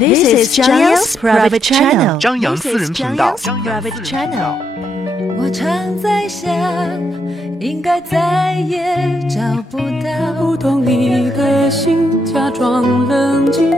This is 张扬 private channel。张扬私人频道。张扬 private channel。我常在想，应该再也找不到。不懂你的心，假装冷静。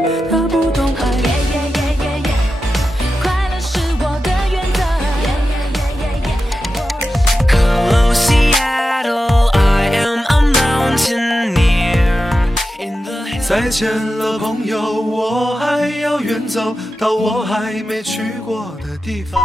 见了，朋友，我还要远走到我还没去过的地方。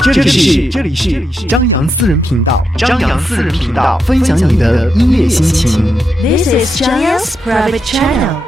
这里是这里是张扬私人频道，张扬私人频道，分享你的音乐心情。This is jane's private channel。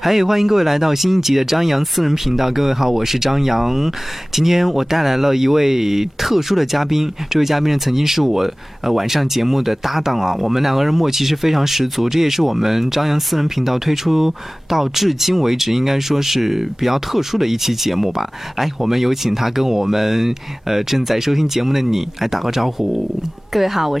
嗨，欢迎各位来到新一集的张扬私人频道。各位好，我是张扬。今天我带来了一位特殊的嘉宾，这位嘉宾呢曾经是我呃晚上节目的搭档啊，我们两个人默契是非常十足。这也是我们张扬私人频道推出到至今为止，应该说是比较特殊的一期节目吧。来，我们有请他跟我们呃正在收听节目的你来打个招呼。各位好，我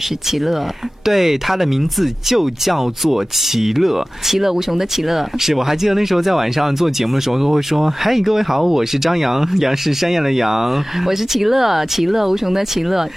是齐乐，对，他的名字就叫做齐乐。其乐无穷的齐乐。是我还记得那时候在晚上做节目的时候都会说：“嗨，各位好，我是张扬，杨是山羊的羊。我是齐乐，齐乐无穷的齐乐。”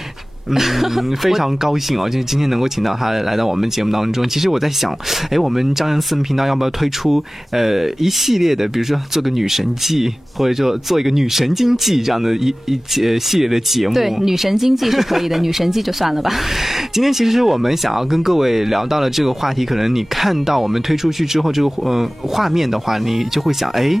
嗯，非常高兴哦，就是今天能够请到他来到我们节目当中。其实我在想，哎，我们张扬私人频道要不要推出呃一系列的，比如说做个女神记，或者说做一个女神经济这样的一一节系列的节目。对，女神经济是可以的，女神记就算了吧。今天其实我们想要跟各位聊到了这个话题，可能你看到我们推出去之后这个呃画面的话，你就会想，哎，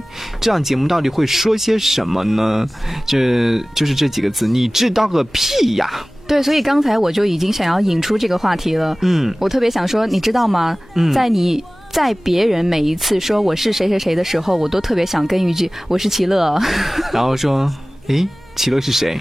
这档节目到底会说些什么呢？这就是这几个字，你知道个屁呀！对，所以刚才我就已经想要引出这个话题了。嗯我特别想说，你知道吗？嗯，在你在别人每一次说我是谁谁谁的时候，我都特别想跟一句我是齐乐。然后说，诶，齐乐是谁？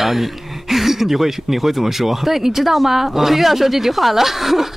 然后你 你会你会怎么说？对，你知道吗？我又要说这句话了。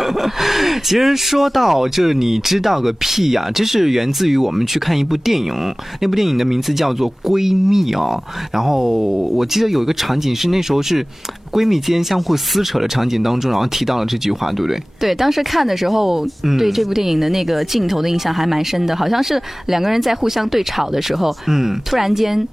其实说到这，你知道个屁呀、这是源自于我们去看一部电影，那部电影的名字叫做《闺蜜》哦。然后我记得有一个场景是那时候是闺蜜间相互撕扯的场景当中，然后提到了这句话，对不对？对，当时看的时候，嗯对这部电影的那个镜头的印象还蛮深的，好像是两个人在互相对吵的时候，嗯，突然间，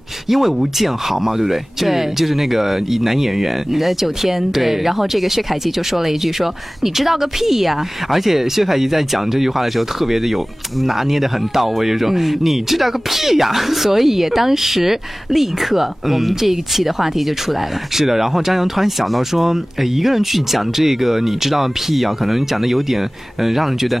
因为吴建豪嘛，对不对？就是就是那个男演员，你的九天对。然后这个薛凯琪就说了一句说你知道个屁呀、而且薛凯琪在讲这句话的时候特别的有拿捏的很到位，就说、嗯你知道个屁呀！所以当时立刻嗯。我们这一期的话题就出来了。是的，然后张扬突然想到说，呃，一个人去讲这个你知道个屁呀、可能讲的有点，嗯、让人觉得，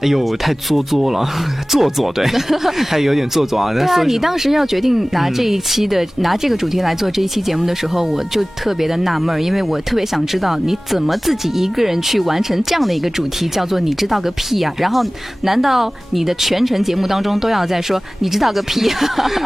哎呦，太做作了，做作，对，还有点做作啊。对啊，那你当时要决定拿嗯。这一期的、拿这个主题来做这一期节目的时候，我就特别的纳闷儿，因为我特别想知道你怎么自己一个人去完成这样的一个主题，叫做你知道个屁呀、然后，难道你的全程节目当中都要在说 你知道个屁呀、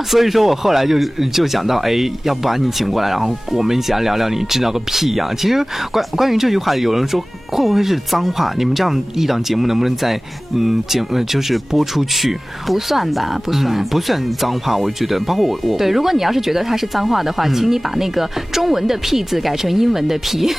所以说我后来就就想到，哎，要不把你请过来，然后我们一起来聊聊你知道个屁呀、其实关关于这句话，有人说会不会是脏话？你们这样一档节目能不能在嗯节目就是播出去？不算吧，不算。嗯，不算脏话，我觉得，包括我我对，如果你要是觉得它是脏话的话，嗯请你把那个中文的“屁”字改成英文的“屁”。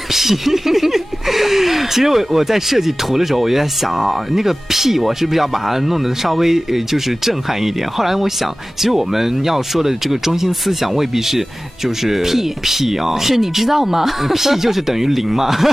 其实我我在设计图的时候，我就在想啊，那个屁我是不是要把它弄得稍微呃就是震撼一点？后来我想，其实我们要说的这个中心思想未必是就是屁屁啊，是你知道吗？嗯屁就是等于零嘛。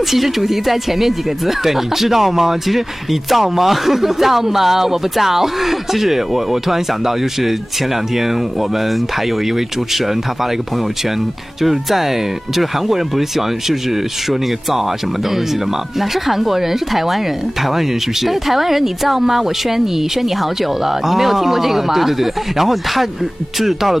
其实主题在前面几个字，对，你知道吗？其实你造吗？你造吗？我不造。其实我我突然想到，就是前两天我们台有一位主持人，他发了一个朋友圈，就是在就是韩国人不是喜欢就是说那个造啊什么东西的吗？哪是韩国人，是台湾人。台湾人是不是？但是台湾人，你造吗？我宣你，宣你好久了，你没有听过这个吗？啊对对对，然后他就是到了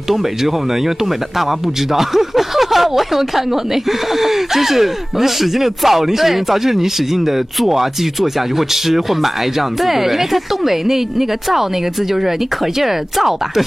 东北之后呢，因为东北的大妈不知道，我有看过那个。就是你使劲的造，你使劲造，就是你使劲的做啊，继续做下去，或吃或买这样子，对？因为在东北那那个“造”那个字就是你可劲儿造吧。对，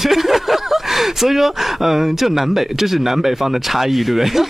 所以说，嗯，就南北，这是南北方的差异，对不对？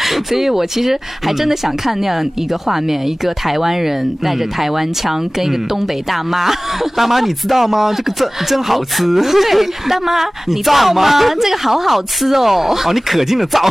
所以我其实还真的想看那样一个画面，一个台湾人带着嗯台湾腔，跟一个嗯东北大妈。大妈，你知道吗？这个真真好吃对，大妈，你你造吗造吗？这个好好吃哦。哦，你可劲的造。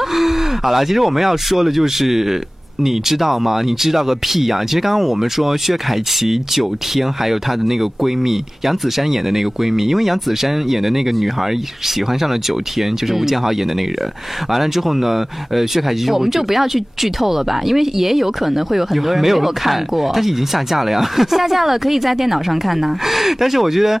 好了，其实我们要说的就是。你知道吗？你知道个屁呀、其实刚刚我们说薛凯琪、九天，还有她的那个闺蜜杨子姗演的那个闺蜜，因为杨子姗演的那个女孩喜欢上了九天，就是吴建豪演的那个人。完了之后呢，呃，薛凯琪我们就不要去剧透了吧，因为也有可能会有很多人没有看过但，是已经下架了呀。下架了可以在电脑上看呐。但是我觉得，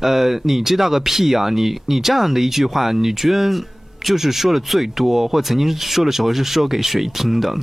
呃，你知道个屁啊！你你这样的一句话，你觉得就是说的最多，或曾经说的时候是说给谁听的？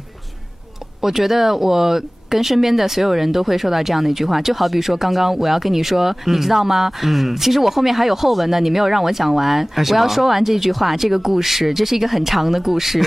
我觉得我跟身边的所有人都会说到这样的一句话，就好比说刚刚我要跟你说，嗯你知道吗？嗯，其实我后面还有后文呢，你没有让我讲完哎。我要说完这句话，这个故事，这是一个很长的故事，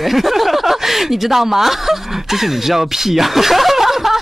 你知道吗？就是你知道个屁啊呀、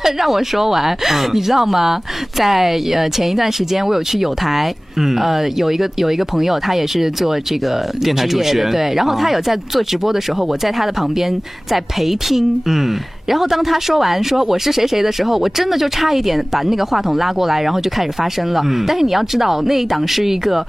让我说完，嗯你知道吗？在呃前一段时间，我有去有台，嗯呃，有一个有一个朋友，他也是做这个电台主持人的，对。然后啊他有在做直播的时候，我在他的旁边在陪听。嗯，然后当他说完说我是谁谁的时候，我真的就差一点把那个话筒拉过来，然后就开始发声了。嗯但是你要知道，那一档是一个。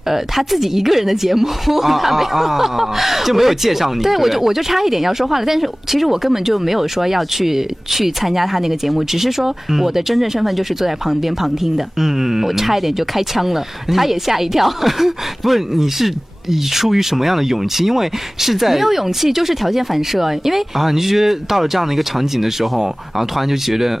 呃，他自己一个人的节目，啊 他没有就没有介绍你。对，我就我就差一点要说话了，但是其实我根本就没有说要去去参加他那个节目，只是说嗯。我的真正身份就是坐在旁边旁听的，嗯，我差一点就开枪了，嗯他也吓一跳，不是你是以出于什么样的勇气？因为是在没有勇气，就是条件反射，因为。啊，你就觉得到了这样的一个场景的时候，然后突然就觉得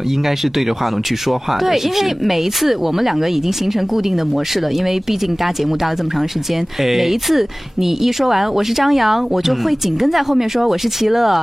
应该是对着话筒去说话，对，是是因为每一次我们两个已经形成固定的模式了，因为毕竟搭节目搭了这么长时间，哎每一次你一说完我是张扬，我就会紧跟在后面说我是齐乐，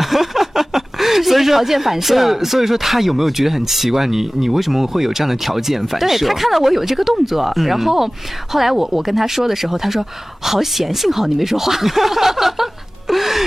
这所以说条件反所射以。所以说他有没有觉得很奇怪？你你为什么会有这样的条件反射？对他看到我有这个动作，嗯然后后来我我跟他说的时候，他说好险，幸好你没说话。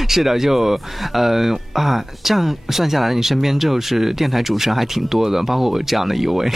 是的，就呃啊，这样算下来，你身边就是电台主持人还挺多的，包括我这样的一位，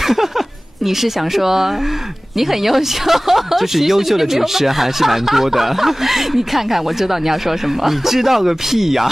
你是想说 你很优秀，就是优秀的主持人还是蛮多的。你看看，我知道你要说什么。你知道个屁呀！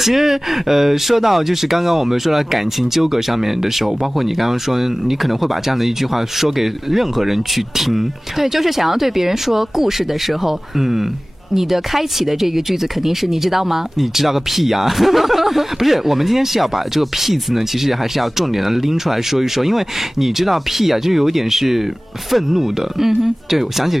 其实，呃，说到就是刚刚我们说到感情纠葛上面的时候，包括你刚刚说，你可能会把这样的一句话说给任何人去听，对，就是想要对别人说故事的时候，嗯，你的开启的这个句子肯定是你知道吗？你知道个屁呀！不是，我们今天是要把这个“屁”字呢，其实还是要重点的拎出来说一说，因为你知道“屁”呀，就有一点是愤怒的。嗯哼，对，我想起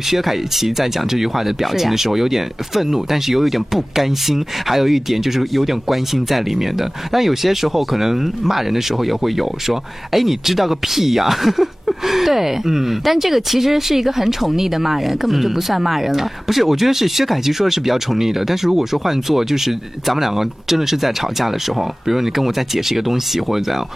薛凯琪在讲这句话的表情的时候，有点愤怒，但是又有点不甘心，还有一点就是有点关心在里面的。但有些时候可能骂人的时候也会有说：“哎，你知道个屁呀 对！”。嗯，但这个其实是一个很宠溺的骂人，根本就不算骂人了。不是，我觉得是薛凯琪说的是比较宠溺的，但是如果说换做就是咱们两个真的是在吵架的时候，比如你跟我在解释一个东西或者怎样，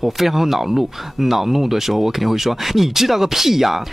我非常有恼怒，恼怒的时候，我肯定会说：“你知道个屁呀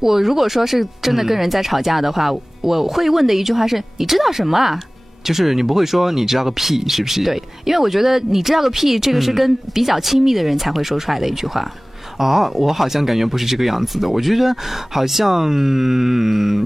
我如果说是真的跟人在吵架的话，我会问的一句话是：你知道什么啊？！”就是你不会说“你知道个屁”，是不是？对，因为我觉得你知道个屁，这个是嗯跟比较亲密的人才会说出来的一句话。啊，我好像感觉不是这个样子的。我觉得好像、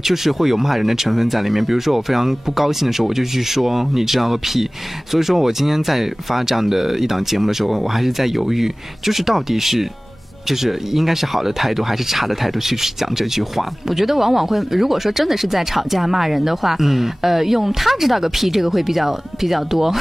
就是会有骂人的成分在里面。比如说我非常不高兴的时候，我就去说你知道个屁。所以说我今天在发这样的一档节目的时候，我还是在犹豫，就是到底是。就是应该是好的态度还是差的态度去讲这句话？我觉得往往会，如果说真的是在吵架骂人的话，嗯，呃，用他知道个屁，这个会比较比较多。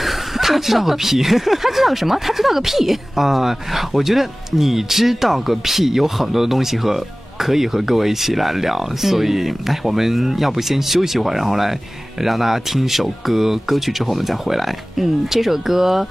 他知道个屁 他知道个什么？他知道个屁。啊、我觉得你知道个屁，有很多的东西和可以和各位一起来聊，所以，哎，我们要不先休息一会儿，然后来让大家听一首歌，歌曲之后我们再回来。嗯，这首歌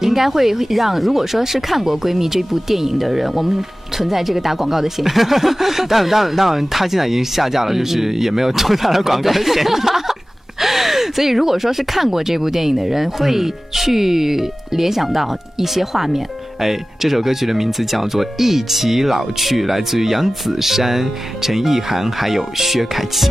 应该会让，如果说是看过《闺蜜》这部电影的人，我们存在这个打广告的嫌疑。当然，当然，当然，它现在已经下架了，嗯就是也没有多大的广告嫌疑。所以，如果说是看过这部电影的人，会去联想到一些画面。哎，这首歌曲的名字叫做《一起老去》，来自于杨子姗、陈意涵还有薛凯琪。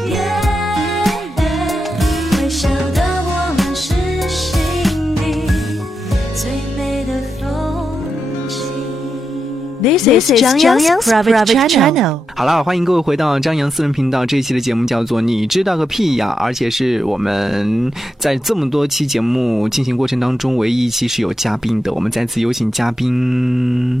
This is Zhang Yang's private channel. 好了，欢迎各位回到张扬私人频道。这一期的节目叫做“你知道个屁呀”，而且是我们在这么多期节目进行过程当中唯一一期是有嘉宾的。我们再次有请嘉宾，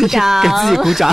鼓 掌给自己鼓掌。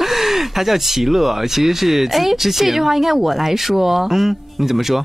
他叫齐乐，其实是哎，这句话应该我来说，嗯，你怎么说？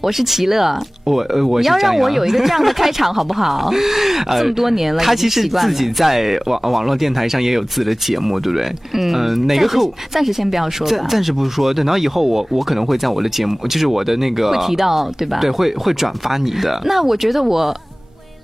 我是齐乐，我呃，我你要让我有一个这样的开场好不好？呃这么多年了，他其实自己在网网络电台上也有自己的节目，对不对？嗯嗯哪个客户暂时先不要说吧暂，暂时不说，等到以后我我可能会在我的节目，就是我的那个会提到对吧？对，。会会转发你的那我觉得我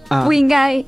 啊不应该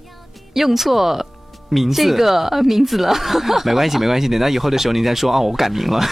用错名字，这个呃名字了。没关系没关系，等到以后的时候你再说哦，我改名了。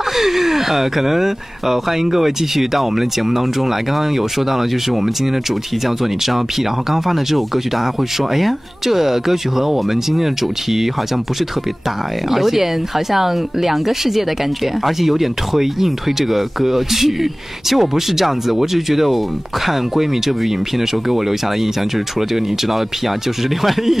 呃，可能呃，欢迎各位继续到我们的节目当中来。刚刚有说到了，就是我们今天的主题叫做“你知道屁”，然后刚刚放的这首歌曲，大家会说，哎呀，这个歌曲和我们今天的主题好像不是特别搭哎，有点好像两个世界的感觉。而且有点推硬推这个歌曲。其实我不是这样子，我只是觉得我看《闺蜜》这部影片的时候，给我留下的印象就是除了这个你知道的 P 啊，就是另外一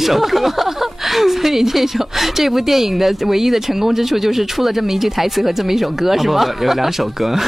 首歌。所以这首这部电影的唯一的成功之处就是出了这么一句台词和这么一首歌，是吗？啊不不有两首歌。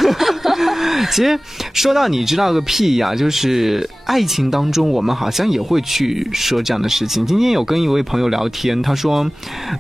其实说到你知道个屁呀、就是爱情当中，我们好像也会去说这样的事情。今天有跟一位朋友聊天，他说，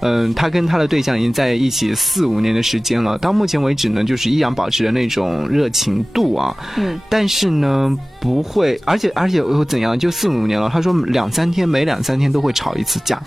嗯、他跟他的对象已经在一起四五年的时间了，到目前为止呢，就是依然保持着那种热情度啊。嗯，但是呢，不会，而且而且又怎样？就四五年了，他说两三天，每两三天都会吵一次架。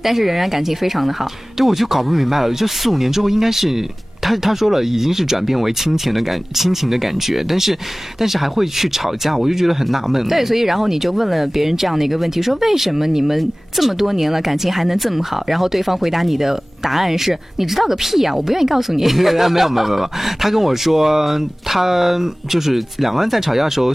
但是仍然感情非常的好。对，我就搞不明白了，就四五年之后应该是。他他说了，已经是转变为亲情的感亲情的感觉，但是但是还会去吵架，我就觉得很纳闷。对，所以然后你就问了别人这样的一个问题，说为什么你们这么多年了感情还能这么好？然后对方回答你的答案是：你知道个屁呀、我不愿意告诉你。没有没有没有没有，他跟我说，他就是两个人在吵架的时候，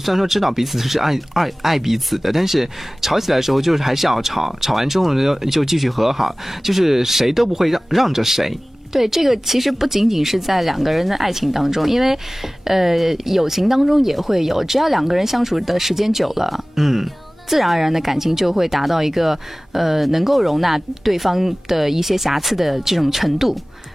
虽然说知道彼此是爱爱爱彼此的，但是吵起来的时候就是还是要吵，吵完之后呢就就继续和好，就是谁都不会让让着谁。对，这个其实不仅仅是在两个人的爱情当中，因为，呃，友情当中也会有，只要两个人相处的时间久了。嗯，自然而然的感情就会达到一个呃能够容纳对方的一些瑕疵的这种程度，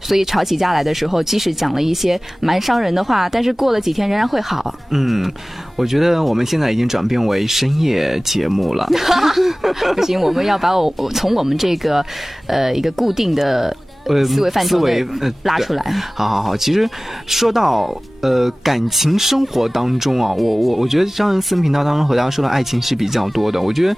所以吵起架来的时候，即使讲了一些蛮伤人的话，但是过了几天仍然会好。嗯，我觉得我们现在已经转变为深夜节目了。不行，我们要把我我从我们这个呃一个固定的呃，思维范畴思维内呃拉出来。好好好，其实说到呃感情生活当中啊，我我我觉得张恩森频道当中和大家说的爱情是比较多的。我觉得，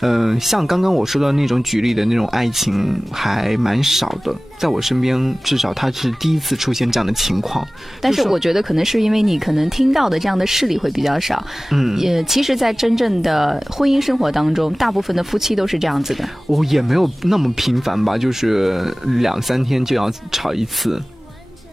嗯、像刚刚我说的那种举例的那种爱情还蛮少的。在我身边，至少他是第一次出现这样的情况。但是我觉得可能是因为你可能听到的这样的事例会比较少，嗯，也其实，在真正的婚姻生活当中，大部分的夫妻都是这样子的。我也没有那么频繁吧，就是两三天就要吵一次，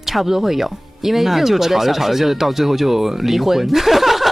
差不多会有，因为就任何的吵着吵着就到最后就离离婚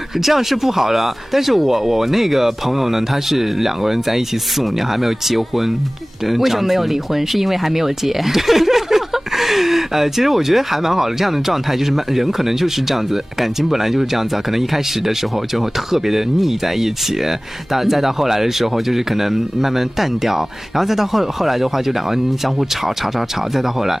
这样是不好的。但是我我那个朋友呢，他是两个人在一起四五年还没有结婚，嗯为什么没有离婚？是因为还没有结。呃，其实我觉得还蛮好的，这样的状态就是慢人可能就是这样子，感情本来就是这样子啊，可能一开始的时候就会特别的腻在一起，到再到后来的时候就是可能慢慢淡掉，然后再到后后来的话就两个人相互吵吵吵吵，再到后来，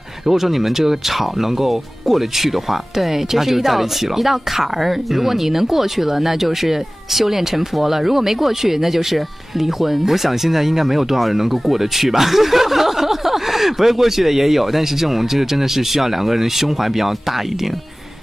如果说你们这个吵能够过得去的话，对，这是一道在一起了一道坎儿。如果嗯你能过去了，那就是修炼成佛了；如果没过去，那就是离婚。我想现在应该没有多少人能够过得去吧，不会过去的也有，但是这种就是真的是需要两个人胸怀比较大一点。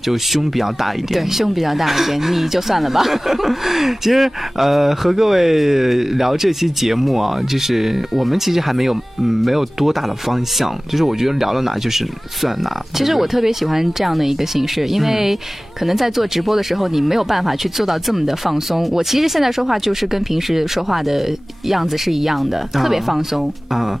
就胸比较大一点对，，胸比较大一点，你就算了吧。其实，呃，和各位聊这期节目啊，就是我们其实还没有，嗯，没有多大的方向，就是我觉得聊到哪就是算哪。其实我特别喜欢这样的一个形式，因为可能在做直播的时候，你没有办法去做到这么的放松。我其实现在说话就是跟平时说话的样子是一样的，啊特别放松。啊、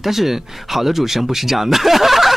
但是好的主持人不是这样的，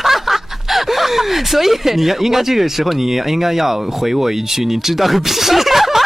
所以你要应该这个时候你应该要回我一句，你知道个屁，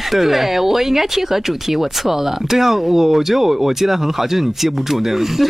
对我应该贴合主题，我错了。对啊，我我觉得我我接的很好，就是你接不住，对，就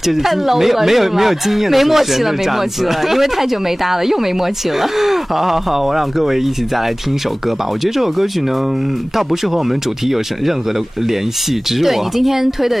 就是太 low 没有了没有没有经验没默契了，没默契了，因为太久没搭了，又没默契了。好好好，我让各位一起再来听一首歌吧。我觉得这首歌曲呢，倒不是和我们主题有什任何的联系，只是我对你今天推的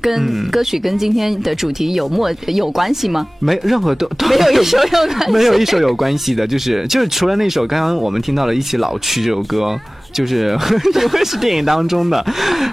跟嗯歌曲跟今天的主题有默有关系吗？没任何都都没有一首有关系。没有一首有关系的，就是就是除了那首刚刚我们听到了《一起老去》这首歌。就是 因为是电影当中的，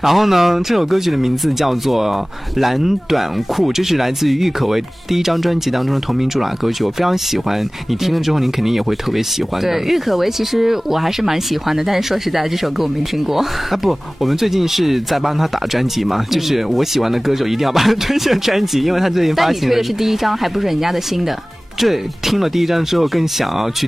然后呢，这首歌曲的名字叫做《蓝短裤》，这是来自于郁可唯第一张专辑当中的同名主打歌曲，我非常喜欢。你听了之后，你肯定也会特别喜欢的。对，郁可唯其实我还是蛮喜欢的，但是说实在，这首歌我没听过。啊不，我们最近是在帮他打专辑嘛，就是我喜欢的歌手一定要把他推荐专辑，因为他最近发行了但你推的是第一张，还不是人家的新的。对，听了第一张之后更想要去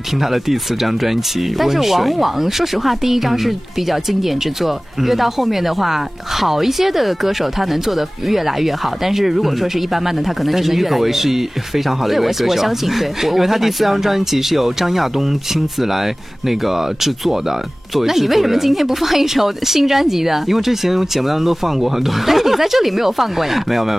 听他的第四张专辑《但是往往说实话，第一张是比较经典之作，嗯。越到后面的话，好一些的歌手他能做的越来越好，但是如果说是一般般的，他可能只能越来越。是一非常好的一对我位歌手，我相信，对我因为他第四张专辑是由张亚东亲自来那个制作的，作为那你为什么今天不放一首新专辑的？因为之前节目当中都放过很多。但 是你在这里没有放过呀？没有没有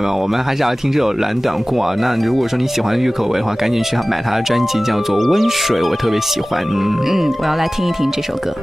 没有，我们还是要听这首蓝短裤啊。那如果说你喜欢郁可唯的话，赶紧去买他的专辑，叫做《温水》，我特别喜欢。嗯，嗯，我要来听一听这首歌。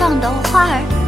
上的花儿。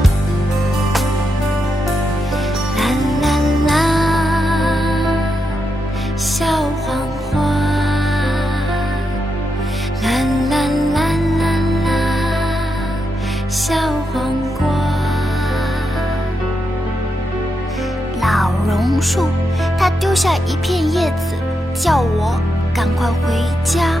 快回家。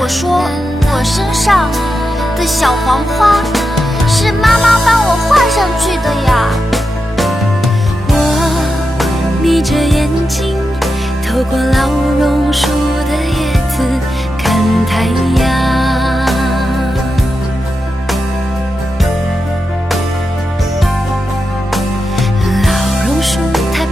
我说我身上的小黄花是妈妈帮我画上去的呀。我眯着眼睛，透过老榕树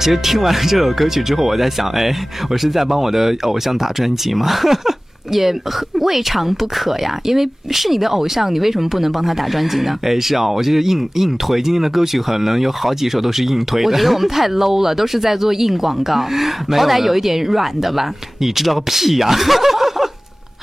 其实听完了这首歌曲之后，我在想，哎，我是在帮我的偶像打专辑吗？也未尝不可呀，因为是你的偶像，你为什么不能帮他打专辑呢？哎，是啊，我就是硬硬推，今天的歌曲可能有好几首都是硬推的。我觉得我们太 low 了，都是在做硬广告，好歹有一点软的吧。你知道个屁呀、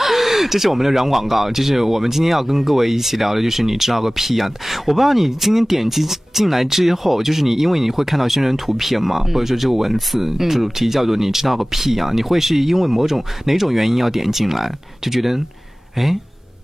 这是我们的软广告，就是我们今天要跟各位一起聊的，就是你知道个屁呀、我不知道你今天点击进来之后，就是你因为你会看到宣传图片嘛，嗯。或者说这个文字嗯。主题叫做“你知道个屁呀、你会是因为某种哪种原因要点进来，就觉得，哎，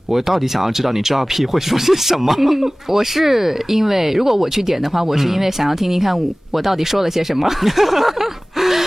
我到底想要知道你知道屁会说些什么？我是因为如果我去点的话，我是因嗯为想要听听看我我到底说了些什么。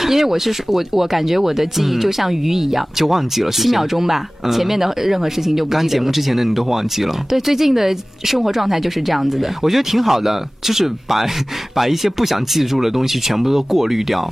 因为我是我我感觉我的记忆嗯就像鱼一样，就忘记了七秒。钟吧，嗯前面的任何事情就不刚节目。之前的你都忘记了。对，最近的生活状态就是这样子的。我觉得挺好的，就是把 把一些不想记住的东西全部都过滤掉。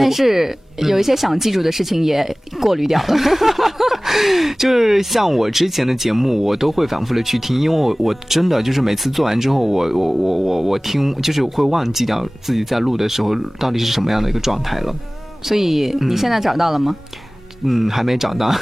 但是嗯有一些想记住的事情也过滤掉了。就是像我之前的节目，我都会反复的去听，因为我我真的就是每次做完之后，我我我我我听，就是会忘记掉自己在录的时候到底是什么样的一个状态了。所以你现在找到了吗？嗯，还没找到。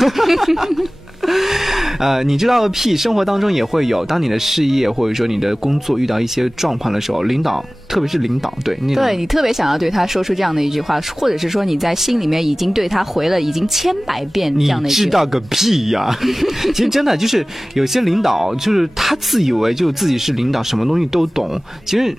呃，你知道个屁，生活当中也会有。当你的事业或者说你的工作遇到一些状况的时候，领导，特别是领导，对你对你特别想要对他说出这样的一句话，或者是说你在心里面已经对他回了已经千百遍这样的一句知道个屁呀！其实真的就是有些领导，就是他自以为就自己是领导，什么东西都懂。其实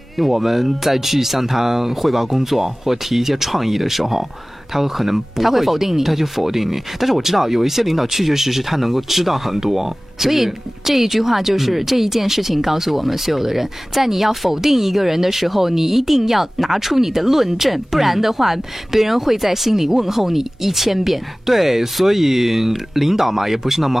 我们再去向他汇报工作或提一些创意的时候，他会可能不他会否定你他就否定你。但是我知道有一些领导确确实实他能够知道很多，所以这一句话就是、嗯这一件事情告诉我们所有的人，在你要否定一个人的时候，你一定要拿出你的论证，不然的话，别人会在心里问候你一千遍。对，所以领导嘛也不是那么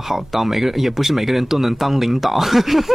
好当，每个人也不是每个人都能当领导，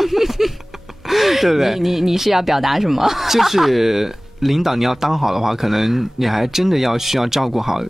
对不对？你你你是要表达什么？就是领导你要当好的话，可能你还真的要需要照顾好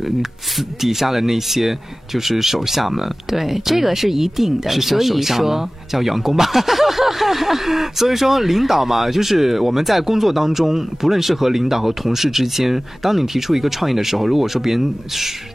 底下的那些就是手下们，对，这个是一定的。是叫所以手下说吗？，叫员工吧。所以说，领导嘛，就是我们在工作当中，不论是和领导和同事之间，当你提出一个创意的时候，如果说别人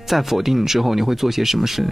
在否定你之后，你会做些什么事？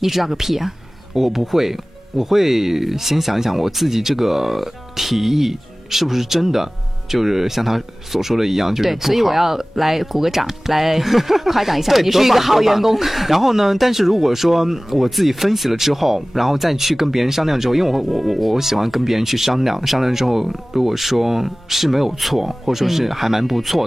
你知道个屁啊！我不会，我会先想一想我自己这个提议是不是真的，就是像他所说的一样，就是对，所以我要来鼓个掌，来 夸奖一下你是一个好员工。然后呢，但是如果说我自己分析了之后，然后再去跟别人商量之后，因为我我我我喜欢跟别人去商量，商量之后，如果说是没有错，或者说是嗯。还蛮不错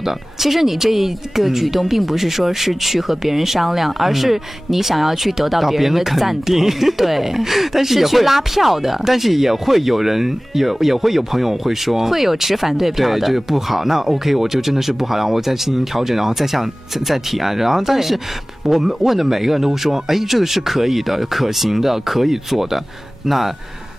的，其实你这一个举动，并不是说是去和别人商量，而是你想要去得到别人的肯定，对，但是也会，是去拉票的，但是也会有人有也会有朋友会说，会有持反对票对，的。就是不好。那 OK，我就真的是不好，然后我再进行调整，然后再向再再提案。然后，但是我们问的每个人都说，哎，这个是可以的、可行的、可以做的。那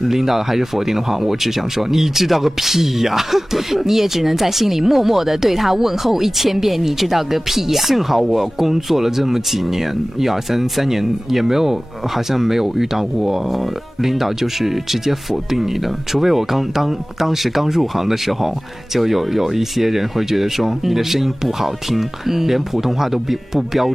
领导还是否定的话，我只想说，你知道个屁呀！你也只能在心里默默的对他问候一千遍，你知道个屁呀！幸好我工作了这么几年，一二三三年，也没有好像没有遇到过领导就是直接否定你的，除非我刚当当时刚入行的时候，就有有一些人会觉得说你的声音不好听，嗯连普通话都不不标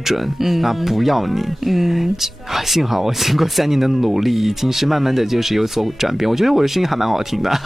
准，嗯啊不要你。嗯，啊幸好我经过三年的努力，已经是慢慢的就是有所转变。我觉得我的声音还蛮好听的。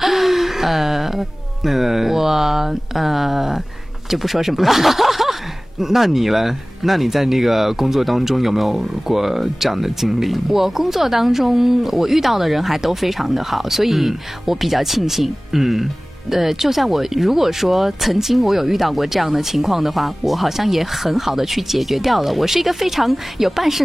呃，那我呃就不说什么了。那你呢？那你在那个工作当中有没有过这样的经历？我工作当中，我遇到的人还都非常的好，所以嗯我比较庆幸。嗯，呃，就算我如果说曾经我有遇到过这样的情况的话，我好像也很好的去解决掉了。我是一个非常有办事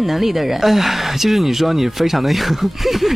能力的人。哎呀，就是你说你非常的有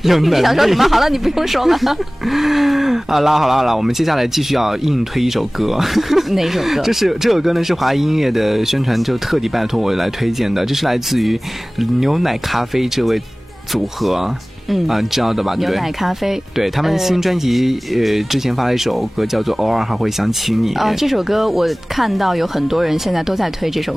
有能力你想说什么？好了，你不用说了。好啦好了好了，我们接下来继续要硬推一首歌，哪首歌这？是这首歌呢是华谊音乐的宣传，就特地拜托我来推荐的，这是来自于牛奶咖啡这位组合嗯，啊、你知道的吧？对牛不对？奶咖啡。对他们呃新专辑，呃，之前发了一首歌叫做《偶尔还会想起你》啊、这首歌我看到有很多人现在都在推这首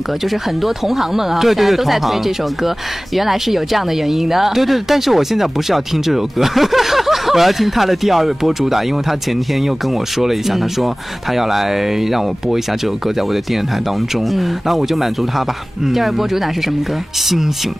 歌，就是很多同行们啊，对对对都在推这首歌。原来是有这样的原因的。对对，但是我现在不是要听这首歌，我要听他的第二位播主打，因为他前天又跟我说了一下，嗯他说他要来让我播一下这首歌在我的电台当中，嗯，那我就满足他吧。嗯，第二波主打是什么歌？星星，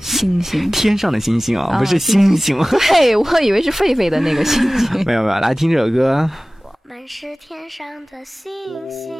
星星。天上的星星啊，啊不是星星。对，我以为是狒狒的那个星星。没有没有，来听这首歌。我们是天上的星星，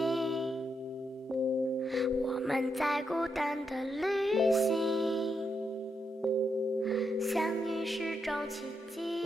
我们在孤单的旅行，相遇是种奇迹，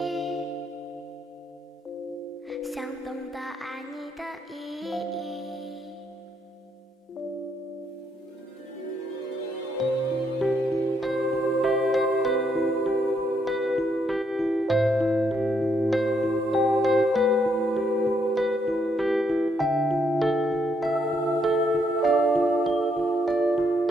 想懂得爱你的意义。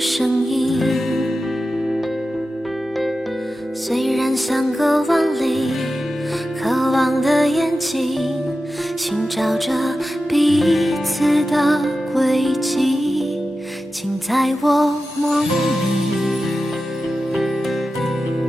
声音。虽然相隔万里，渴望的眼睛，寻找着彼此的轨迹，请在我梦里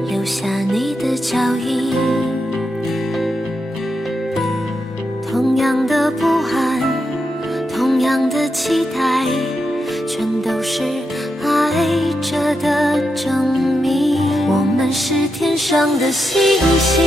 留下你的脚印。同样的不安，同样的期待，上的星星，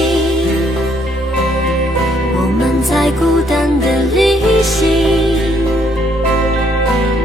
我们在孤单的旅行，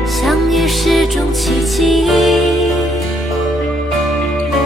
相遇是种奇迹，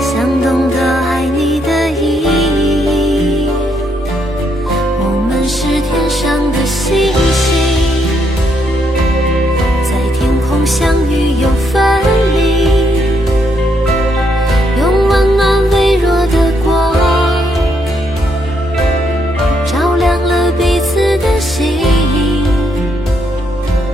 想懂得爱你的意义。我们是天上的星星，在天空相遇又分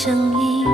声音。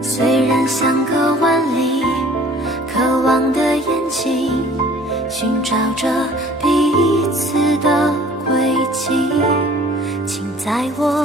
虽然相隔万里，渴望的眼睛寻找着彼此的轨迹，请在我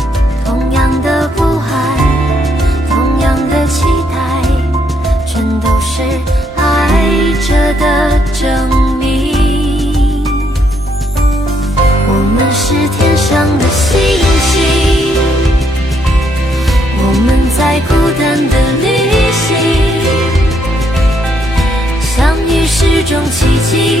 种奇迹，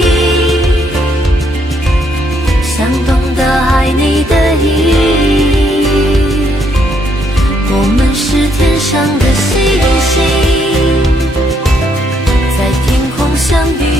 想懂得爱你的意义。我们是天上的星星，在天空相遇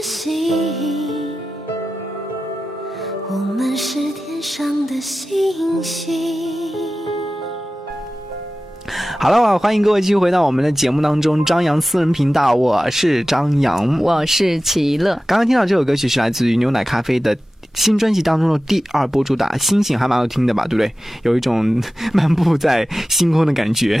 好了，欢迎各位继续回到我们的节目当中，张扬私人频道，我是张扬。我是齐乐，刚刚听到这首歌曲是来自于牛奶咖啡的新专辑当中的第二波主打《星星》，还蛮好听的吧？对不对？有一种漫步在星空的感觉。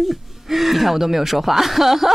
你看我都没有说话，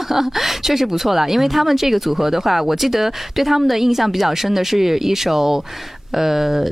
确实不错啦。因为他们这个组合的话，我记得对他们的印象比较深的是一首，呃，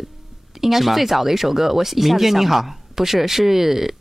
应该是最早的一首歌。我明天你好，不是是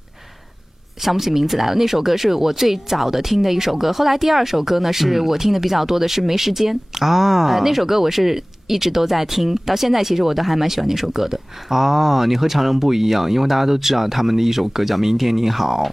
想不起名字来了。那首歌是我最早的听的一首歌，后来第二首歌呢是嗯我听的比较多的是《没时间》啊呃，那首歌我是一直都在听，到现在其实我都还蛮喜欢那首歌的。哦，你和常人不一样，因为大家都知道他们的一首歌叫《明天你好》，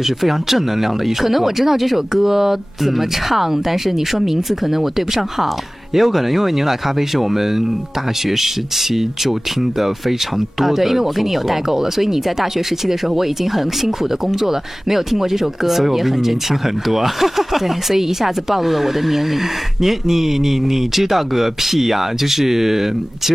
就是非常正能量的一首歌。可能我知道这首歌怎么嗯唱，但是你说名字可能我对不上号也有可能，因为牛奶咖啡是我们大学时期就听的非常多的、啊。对，因为我跟你有代，沟了，所以你在大学时期的时候，我已经很辛苦的工作了，没有听过这首歌，所以我也比你年轻。很多。对，所以一下子暴露了我的年龄。你你你你知道个屁呀、就是其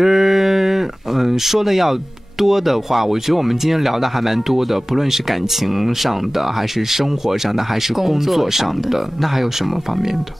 实嗯说的要。多的话，我觉得我们今天聊的还蛮多的，不论是感情上的，还是生活上的，还是工工作作上的上的，那还有什么方面的？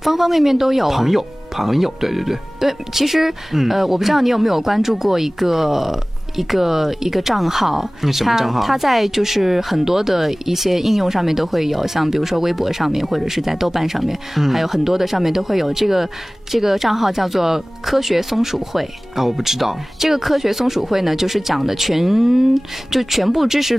方方面面都有、啊。朋友，朋友，对对对，对，其实嗯，呃，我不知道你有没有关注过一个一个一个账号，那什么账号？它它在就是很多的一些应用上面都会有，像比如说微博上面，或者是在豆瓣上面，嗯还有很多的上面都会有这个这个账号叫做科学松鼠会。啊，我不知道。这个科学松鼠会呢，就是讲的全就全部知识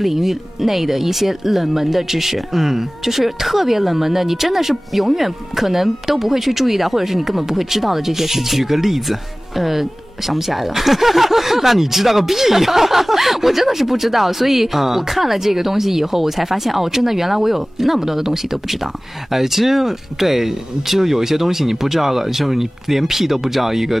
领域内的一些冷门的知识，嗯，就是特别冷门的，你真的是永远可能都不会去注意到，或者是你根本不会知道的这些事情举。个例子，呃，想不起来了，那你知道个屁呀、我真的是不知道，所以嗯我看了这个东西以后，我才发现哦，真的原来我有那么多的东西都不知道。哎，其实对，就有一些东西你不知道了，就是你连屁都不知道一个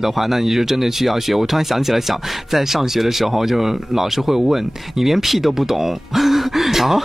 的话，那你就真的去要学。我突然想起了想在上学的时候，就老师会问你连屁都不懂，然后，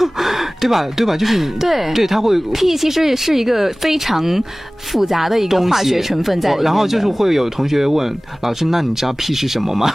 对吧？对吧？就是你对对他会。屁其实是一个非常复杂的一个化学成分在里面然后就是会有同学问老师：“那你知道屁是什么吗？”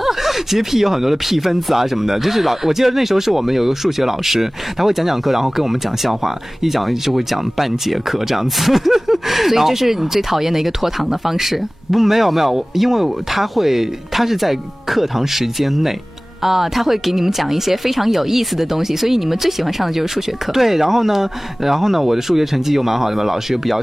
其实屁有很多的屁分子啊什么的，就是老我记得那时候是我们有一个数学老师，他会讲讲课，然后跟我们讲笑话，一讲就会讲半节课这样子。所以这是你最讨厌的一个拖堂的方式不，没有没有，因为他会，他是在课堂时间内，啊，他会给你们讲一些非常有意思的东西，所以你们最喜欢上的就是数学课。对，然后呢，然后呢，我的数学成绩又蛮好的嘛，老师又比较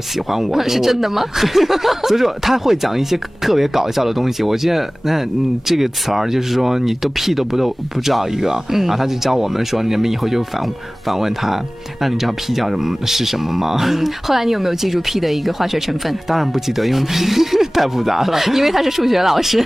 喜欢我，是真的吗？所以说他会讲一些特别搞笑的东西。我记得那嗯，这个词儿就是说你都屁都不都不知道一个，嗯然后他就教我们说，你们以后就反反问他，那你知道屁叫什么是什么吗？嗯，后来你有没有记住屁的一个化学成分？当然不记得，因为 太复杂了。因为他是数学老师。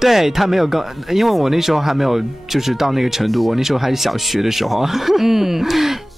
对他没有跟，因为我那时候还没有就是到那个程度，我那时候还是小学的时候。嗯，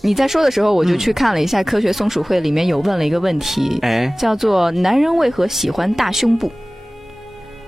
你在说的时候，我就去看了一下科学松鼠会里面有问了一个问题，哎，叫做“男人为何喜欢大胸部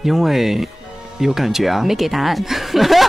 因为有感觉”，啊，没给答案。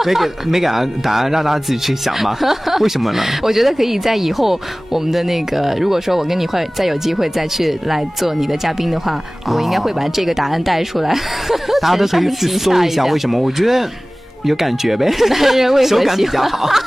没给没给答案答案，让大家自己去想吧。为什么呢？我觉得可以在以后我们的那个，如果说我跟你会再有机会再去来做你的嘉宾的话，哦我应该会把这个答案带出来。大家都可以去搜一下为什么。我觉得有感觉呗，男人为 手感？比较好。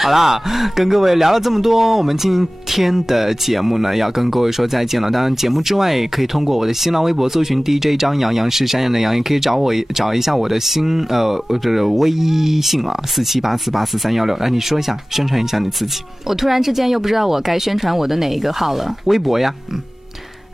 好啦，跟各位聊了这么多，我们今天的节目呢，要跟各位说再见了。当然，节目之外，可以通过我的新浪微博搜寻 DJ 张扬，杨是山羊的羊，也可以找我找一下我的新呃，我的微信啊，四七八四八四三幺六。来，你说一下，宣传一下你自己。我突然之间又不知道我该宣传我的哪一个号了。微博呀，嗯，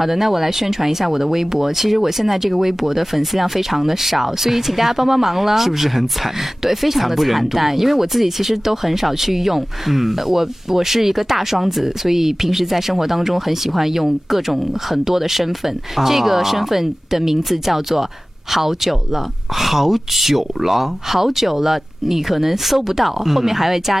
好的，那我来宣传一下我的微博。其实我现在这个微博的粉丝量非常的少，所以请大家帮帮忙了。是不是很惨？对，非常的惨淡，因为我自己其实都很少去用。嗯呃我我是一个大双子，所以平时在生活当中很喜欢用各种很多的身份。啊这个身份的名字叫做。好久了，好久了，好久了，你可能搜不到，嗯后面还会加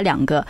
两个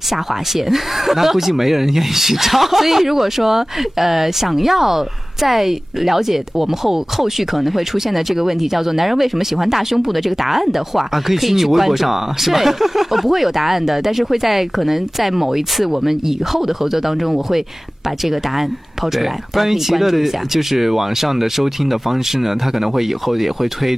下划线。那估计没人愿意去找。所以如果说呃想要再了解我们后后续可能会出现的这个问题，叫做男人为什么喜欢大胸部的这个答案的话，啊，可以去你微博上啊，是吧？对，我不会有答案的，但是会在可能在某一次我们以后的合作当中，我会把这个答案抛出来。，关于大家奇乐的就是网上的收听的方式呢，他可能会以后也会推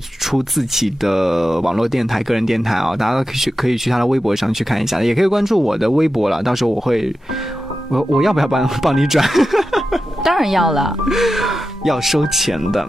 出自己的网络电台、个人电台啊，大家可以去可以去他的微博上去看一下，也可以关注我的微博了，到时候我会。我我要不要帮帮你转？当然要了。要收钱的。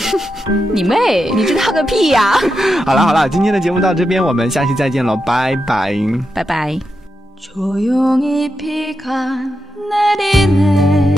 你妹，你知道个屁呀、好了好了，今天的节目到这边，我们下期再见了，拜拜。拜拜。 조용히 비가 내리네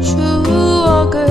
추억을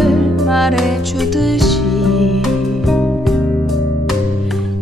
말해주듯이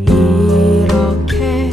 이렇게